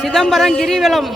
சிதம்பரம் கிரிவலம்.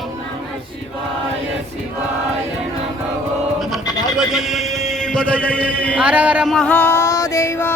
அரவர மகாதேவா.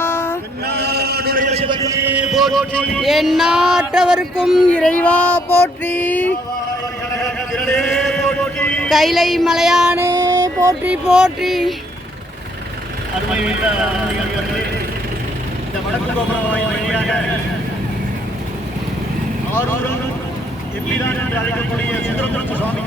என் நாட்டவருக்கும் இறைவா போற்றி. கைலை மலையானே போற்றி போற்றி. இந்த வடக்கு கோபுரமாய் வழியாக ஆரூரம் எம்பிரான் என்று அழைக்கக்கூடிய சுந்தரமுத்து சுவாமி.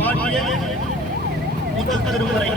பாடிய முதல் திருமுறை.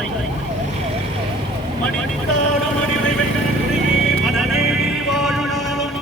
மணித்தாடு மனநே வாழும்.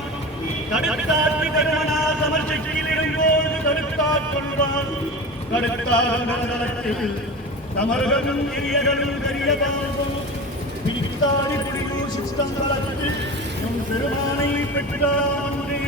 தடுத்தாட்சி தருமனா சமர்ச்சிக்கிலிருந்தோடு தடுத்தாற் கொள்வான். தடுத்தால் தமர்களும் கிரியர்களும் கரிய பாவம் பிடித்தாடி குடியூர் சிஸ்டம் வளர்த்து பெருமானை பெற்றான்றே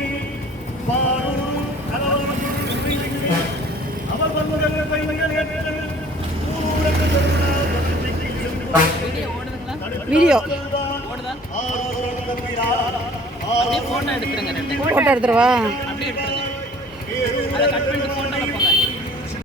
புரிந்து அவர் பையன் வீடியோ போட்டோ எடுத்துருவா? ஏறு